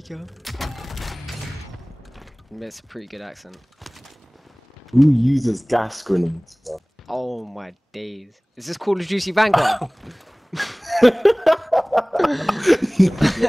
Pick up. That's a pretty good accent. Who uses gas grenades, bro? Oh my days. Is this Call of Duty Vanguard? you're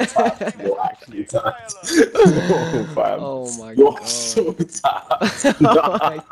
tired. You're actually tapped. Oh, fam. oh my You're god. so tapped. oh my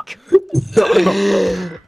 god.